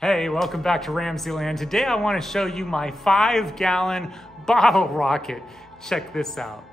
Hey, welcome back to RamZland. Today I want to show you my five gallon bottle rocket. Check this out.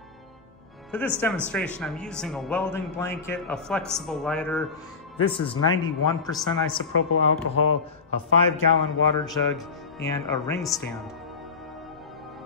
For this demonstration, I'm using a welding blanket, a flexible lighter. This is 91% isopropyl alcohol, a five gallon water jug, and a ring stand.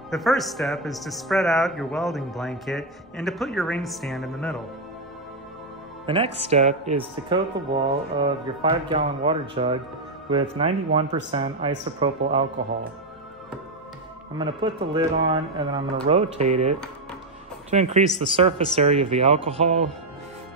The first step is to spread out your welding blanket and to put your ring stand in the middle. The next step is to coat the wall of your five gallon water jug with 91% isopropyl alcohol. I'm gonna put the lid on and then I'm gonna rotate it to increase the surface area of the alcohol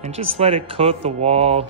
and just let it coat the wall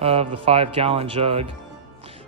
of the five gallon jug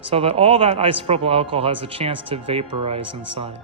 so that all that isopropyl alcohol has a chance to vaporize inside.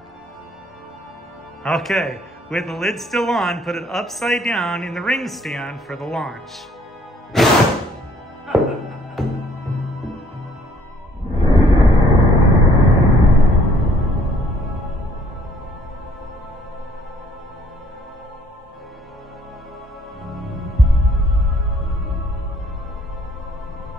Okay, with the lid still on, put it upside down in the ring stand for the launch.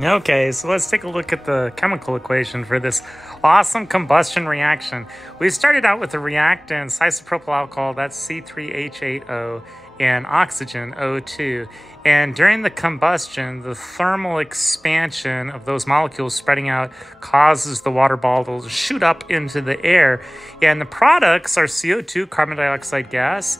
Okay, so let's take a look at the chemical equation for this awesome combustion reaction. We started out with the reactants, isopropyl alcohol, that's C3H8O, and oxygen, O2. And during the combustion, the thermal expansion of those molecules spreading out causes the water bottle to shoot up into the air. And the products are CO2, carbon dioxide gas,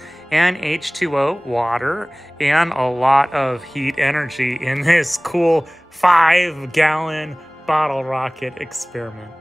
and H2O, water, and a lot of heat energy in this cool five gallon bottle rocket experiment.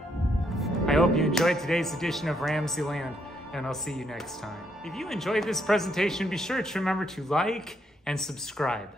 I hope you enjoyed today's edition of RamZland, and I'll see you next time. If you enjoyed this presentation, be sure to remember to like and subscribe.